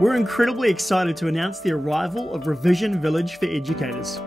We're incredibly excited to announce the arrival of Revision Village for Educators.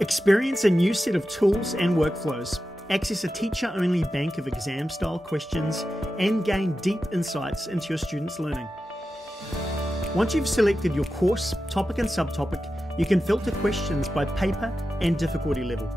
Experience a new set of tools and workflows, access a teacher only bank of exam style questions, and gain deep insights into your students' learning. Once you've selected your course, topic, and subtopic, you can filter questions by paper and difficulty level.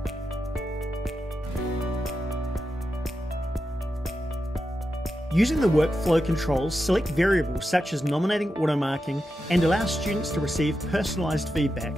Using the workflow controls, select variables such as nominating automarking and allow students to receive personalised feedback.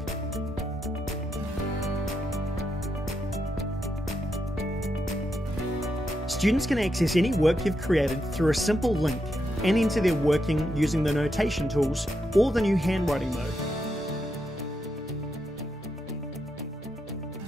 Students can access any work you've created through a simple link and enter their working using the notation tools or the new handwriting mode.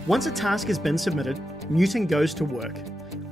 Once a task has been submitted, Newton goes to work,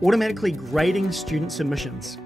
automatically grading student submissions.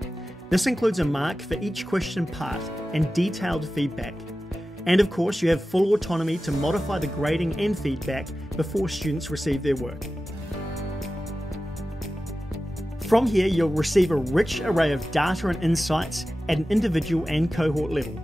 This includes a mark for each question part and detailed feedback. And of course, you have full autonomy to modify the grading and feedback before students receive their work. From here, you'll receive a rich array of data and insights at an individual and cohort level.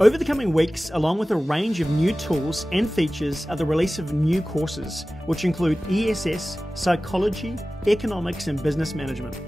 Over the coming weeks, along with a range of new tools and features, are the release of new courses, which include ESS, psychology, economics, and business management.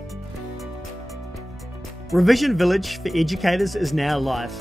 Revision Village for Educators is now live.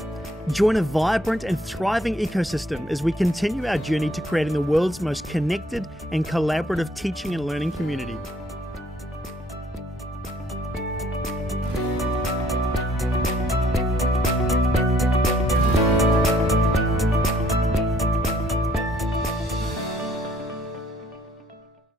Join a vibrant and thriving ecosystem as we continue our journey to creating the world's most connected and collaborative teaching and learning community.